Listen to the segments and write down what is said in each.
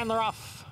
and they're off.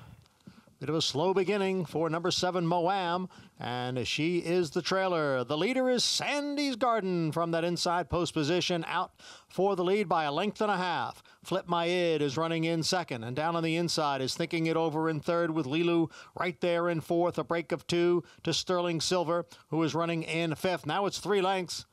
Bit of a slow beginning for number seven, Moam, and she is the trailer. The leader is Sandy's Garden from that inside post position, out for the lead by a length and a half. Flip My Id is running in second, and down on the inside is thinking it over in third with Lilu right there in fourth. A break of two to Sterling Silver, who is running in fifth. Now it's three lengths.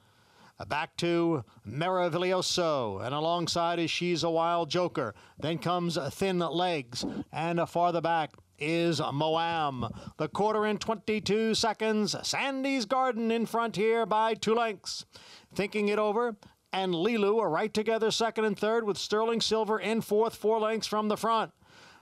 Uh, back to Meraviglioso, and alongside is She's a Wild Joker. Then comes Thin Legs, and farther back is Moam. The quarter in 22 seconds. Sandy's Garden in front here by two lengths. Thinking it over, and Lilu are right together second and third with Sterling Silver in fourth, four lengths from the front.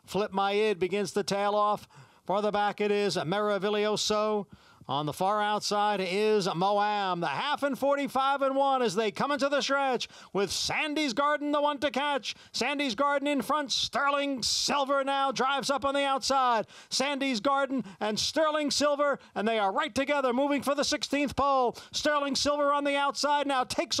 Flip My Id begins the tail off. Farther back it is Meraviglioso. On the far outside is Moam. The half and 45 and 1 as they come into the stretch with Sandy's Garden the one to catch. Sandy's Garden in front. Sterling Silver now drives up on the outside. Sandy's Garden and Sterling Silver, and they are right together moving for the 16th pole. Sterling Silver on the outside now takes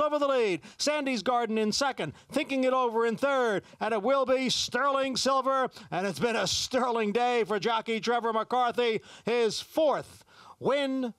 over the lead. Sandy's Garden in second, thinking it over in third, and it will be Sterling Silver. And it's been a sterling day for jockey Trevor McCarthy, his fourth win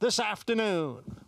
this afternoon.